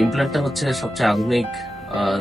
ইমপ্ল্যান্টটা হচ্ছে সবচেয়ে আধুনিক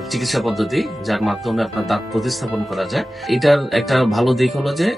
চিকিৎসা পদ্ধতি, যার মাধ্যমে আপনার দাঁত প্রতিস্থাপন করা যায়। এটার একটা ভালো দিক হলো যে,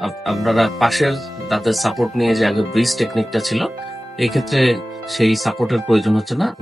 আপ- আপনারা পাশের দাঁতের সাপোর্ট নিয়ে যে আগে ব্রিজ টেকনিকটা ছিল, এক্ষেত্রে সেই সাপোর্টের প্রয়োজন হচ্ছে না।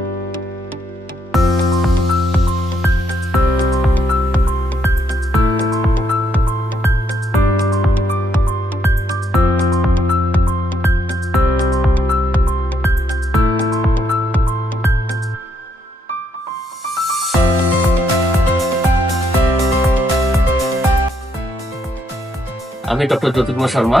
আমি ডক্টর জ্যোতির্ময় শর্মা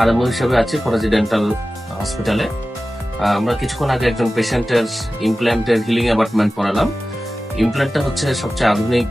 আরএমও হিসেবে আছি ফরাজি ডেন্টাল হসপিটালে। আমরা কিছুক্ষণ আগে একজন পেশেন্টের ইমপ্ল্যান্টের হিলিং অ্যাপার্টমেন্ট পড়ালাম। ইমপ্ল্যান্টটা হচ্ছে সবচেয়ে আধুনিক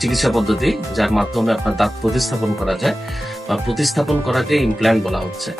চিকিৎসা পদ্ধতি, যার মাধ্যমে আপনার দাঁত প্রতিস্থাপন করা যায় বা প্রতিস্থাপন করাকে ইমপ্ল্যান্ট বলা হচ্ছে।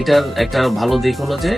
এটার একটা ভালো দিক হলো যে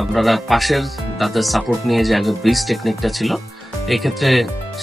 আপনারা পাশের দাঁতের সাপোর্ট নিয়ে যে আগে ব্রিজ টেকনিকটা ছিল, এক্ষেত্রে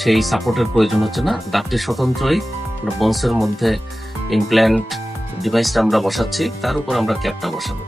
সেই সাপোর্টের প্রয়োজন হচ্ছে না। দাঁতটি স্বতন্ত্রই বোনসের মধ্যে ইমপ্ল্যান্ট ডিভাইসটা আমরা বসাচ্ছি, তার উপর আমরা ক্যাপটা বসাবো।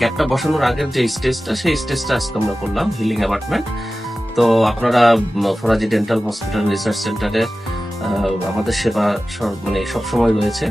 ক্যাপটা বসানোর আগের যে স্টেজটা, সেই স্টেজটা আজকে আমরা করলাম হিলিং অ্যাপার্টমেন্ট তো আপনারা ফরাজি ডেন্টাল হসপিটাল রিসার্চ সেন্টারে আমাদের সেবা মানে সবসময় রয়েছে।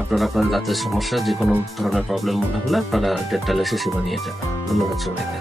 আপনারা আপনার দাঁতের সমস্যা যে কোনো ধরনের প্রবলেম মনে হলে আপনারা ডেন্টাল এসে সেবা নিয়ে যাবেন। ধন্যবাদ সবাইকে।